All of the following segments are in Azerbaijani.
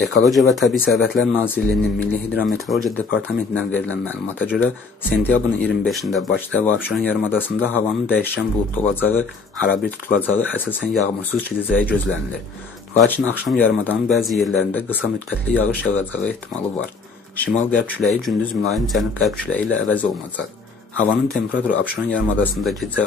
Ekologiya və Təbii Sərvətlər Nazirliyinin Milli Hidrometeorologiya Departamentindən verilən məlumata görə, sentyabrın 25-də Bakıda və Abşeron yarımadasında havanın dəyişkən buludlu olacağı, arabir tutulacağı, əsasən yağmursuz keçəcəyi gözlənilir. Lakin axşam yarımadanın bəzi yerlərində qısa müddətli yağış yağacağı ehtimalı var. Şimal-qərb küləyi gündüz mülayim cənub-qərb küləyi ilə əvəz olunacaq. Havanın temperaturu Abşeron yarımadasında gecə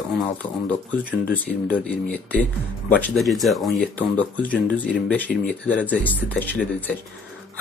16-19, gündüz 24-27, Bakıda gecə 17-19, gündüz 25-27 dərəcə isti təşkil edəcək.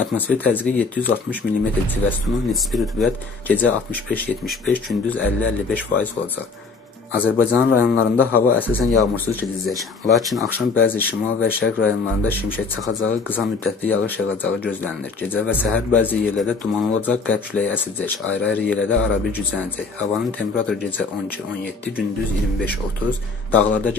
Atmosfer təzyiqi 760 mm civə sütunu, nisbi rütubət gecə 65-75, gündüz 50-55% olacaq. Azərbaycanın rayonlarında hava əsasən yağmursuz keçəcək, lakin axşam bəzi şimal və şərq rayonlarında şimşək çaxacağı, qısa müddətli yağış yağacağı gözlənilir. Gecə və səhər bəzi yerlərdə duman olacaq, qərb küləyi əsəcək, ayrı-ayrı yerlərdə arabir güclənəcək. Havanın temperaturu gecə 12-17, gündüz 25-30, dağlarda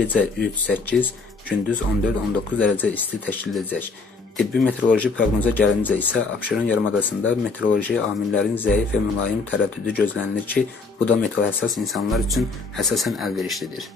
gecə 3-8, gündüz 14-19 dərəcə isti təşkil edəcək. Tibbi meteoroloji proqnoza gəlincə isə Abşeron yarımadasında meteoroloji amillərin zəif və mülayim tərəddüdü gözlənilir ki, bu da meteohəssas insanlar üçün əsasən əlverişlidir.